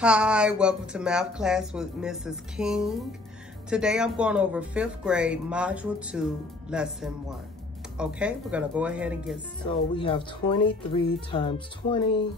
Hi, welcome to math class with Mrs. King. Today I'm going over fifth grade module two, lesson one. Okay, we're gonna go ahead and get started. So we have 23 times 20,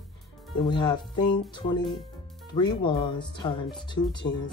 then we have think 23 ones times two tens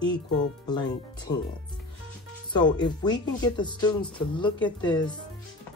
equal blank tens. So if we can get the students to look at this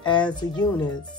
as a units,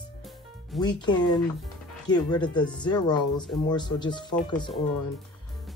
we can get rid of the zeros and more so just focus on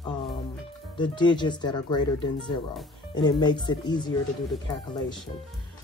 um, the digits that are greater than zero. And it makes it easier to do the calculation.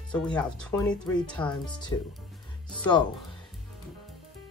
So we have 23 times 2. So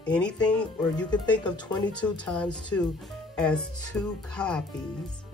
anything, or you can think of 22 times 2 as two copies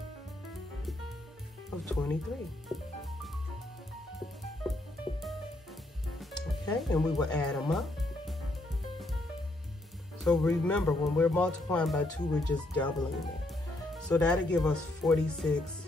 of 23. Okay, and we will add them up. So remember, when we're multiplying by 2, we're just doubling it. So that'll give us 46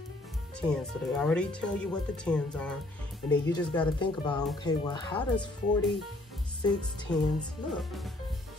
tens. So they already tell you what the tens are. And then you just got to think about, okay, well, how does 46 tens look?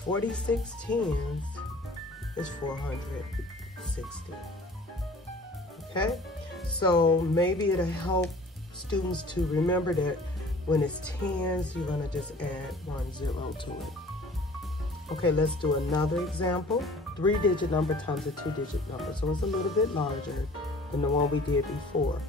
46 tens is 460. Okay? So maybe it'll help students to remember that when it's tens, you're going to just add one zero to it. Okay, let's do another example. Three-digit number times a two-digit number. So it's a little bit larger than the one we did before.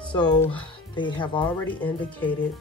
So they have already indicated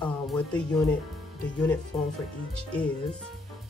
uh, what the unit, the unit form for each is.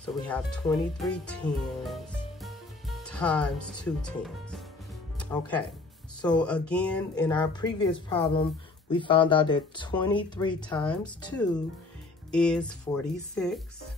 So we have 23 tens times two tens. Okay, so again, in our previous problem, we found out that 23 times 2 is 46.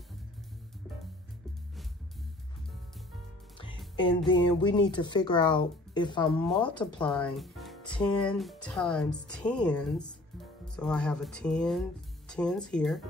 And then we need to figure out if I'm multiplying 10 times 10s, so I have a 10, 10s here,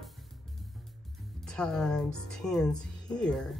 times 10s here,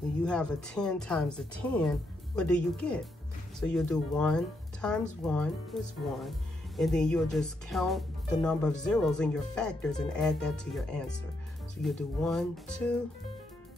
when you have a 10 times a 10, what do you get? So you'll do 1 times 1 is 1, and then you'll just count the number of zeros in your factors and add that to your answer. So you'll do 1, 2,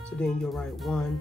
so then you'll write 1,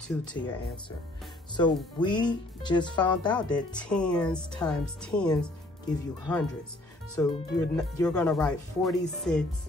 2 to your answer. So we just found out that tens times tens give you hundreds. So you're, you're gonna write 46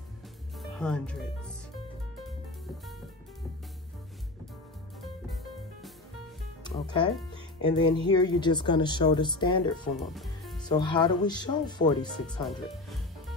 hundreds. Okay, and then here you're just gonna show the standard form. So how do we show 4600?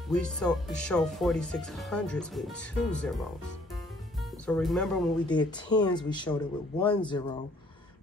We so, show 4600s with two zeros. So remember when we did tens, we showed it with one zero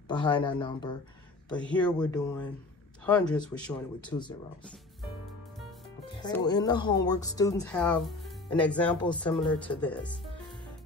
behind our number. But here we're doing hundreds, we're showing it with two zeros. Okay. So in the homework, students have an example similar to this.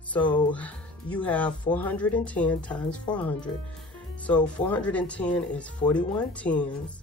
So you have 410 times 400. So 410 is 41 tens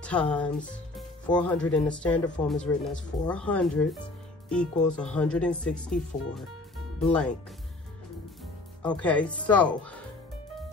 times 400 in the standard form is written as 400 equals 164 blank. Okay, so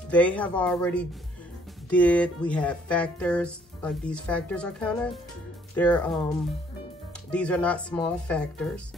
they have already did, we have factors, like these factors are kind of, they're, um, these are not small factors.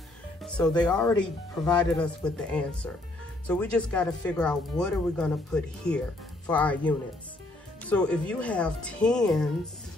So they already provided us with the answer. So we just got to figure out what are we going to put here for our units. So if you have tens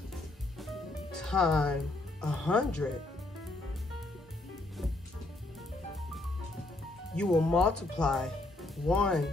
times a hundred, you will multiply 1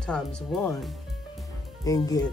times 1 and get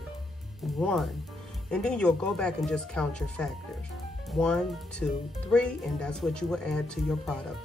1. And then you'll go back and just count your factors. 1, 2, 3, and that's what you will add to your product.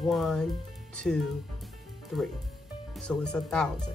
1, 2, 3. So it's a 1,000.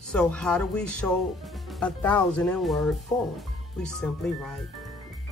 So how do we show a 1,000 in word form? We simply write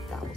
1,000.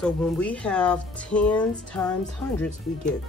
So when we have tens times hundreds, we get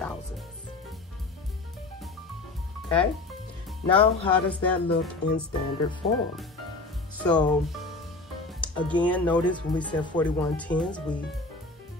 thousands. Okay? Now, how does that look in standard form? So, again, notice when we said 41 tens, we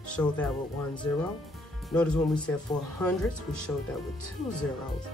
showed that with one zero. Notice when we said 400s, we showed that with two zeros.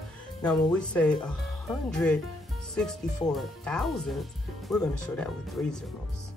Now, when we say 164 thousandths, we're going to show that with three zeros.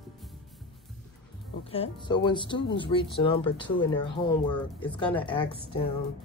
Okay, so when students reach number two in their homework, it's gonna ask them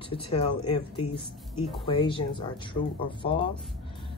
to tell if these equations are true or false.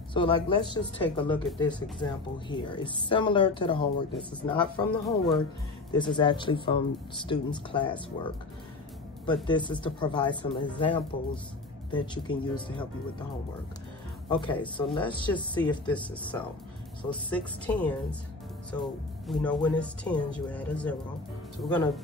So like, let's just take a look at this example here. It's similar to the homework. This is not from the homework. This is actually from students' classwork. But this is to provide some examples that you can use to help you with the homework. Okay, so let's just see if this is so. So six tens, so we know when it's tens, you add a zero. So we're gonna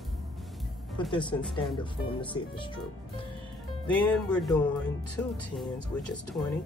put this in standard form to see if it's true. Then we're doing two tens, which is 20,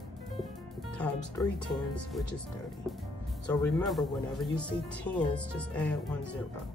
times three tens, which is 30. So remember, whenever you see tens, just add one zero.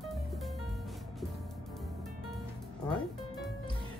All right?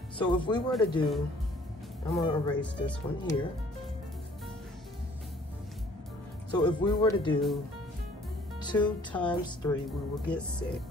So if we were to do, I'm gonna erase this one here. So if we were to do two times three, we will get six.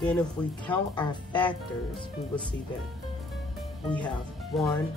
Then if we count our factors, we will see that we have one,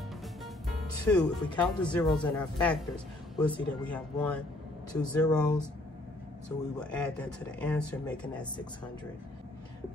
two. If we count the zeros in our factors, we'll see that we have one, two zeros. So we will add that to the answer, making that 600.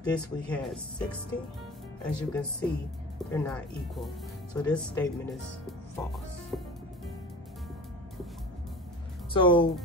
This we had 60. As you can see, they're not equal. So this statement is false. So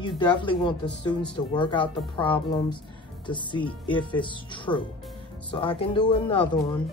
you definitely want the students to work out the problems to see if it's true. So I can do another one.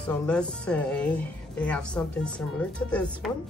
So let's say they have something similar to this one.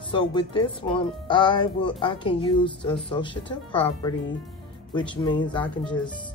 So with this one, I will I can use the associative property, which means I can just,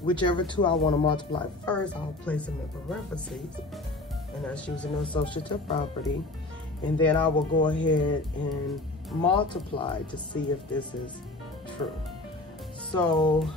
whichever two I want to multiply first, I'll place them in parentheses. And that's using the associative property. And then I will go ahead and multiply to see if this is true. So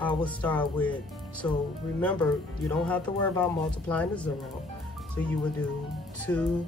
I will start with, so remember, you don't have to worry about multiplying the zero. So you would do two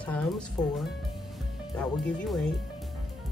times four, that will give you eight.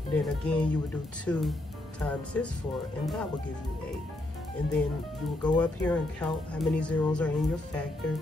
Then again, you would do two times this four, and that will give you eight. And then you will go up here and count how many zeros are in your factor.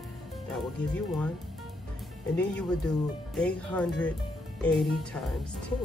That will give you one. And then you would do 880 times 10.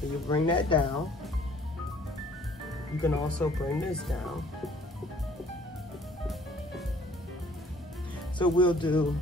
So you bring that down. You can also bring this down. So we'll do,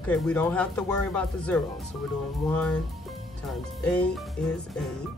okay, we don't have to worry about the zero. So we're doing one times eight is eight.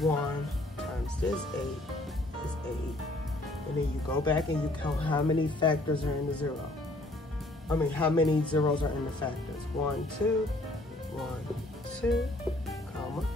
One times this eight is eight. And then you go back and you count how many factors are in the zero. I mean, how many zeros are in the factors. One, two, one, two, comma.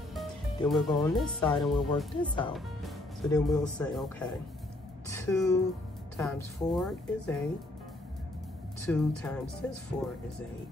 Then we'll go on this side and we'll work this out. So then we'll say, okay, two times four is eight. Two times this four is eight.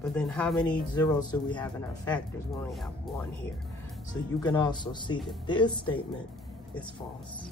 But then how many zeros do we have in our factors? We only have one here. So you can also see that this statement is false.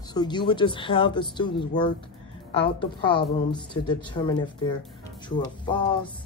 So you would just have the students work out the problems to determine if they're true or false.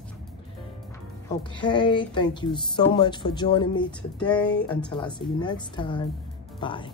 Okay, thank you so much for joining me today. Until I see you next time, bye.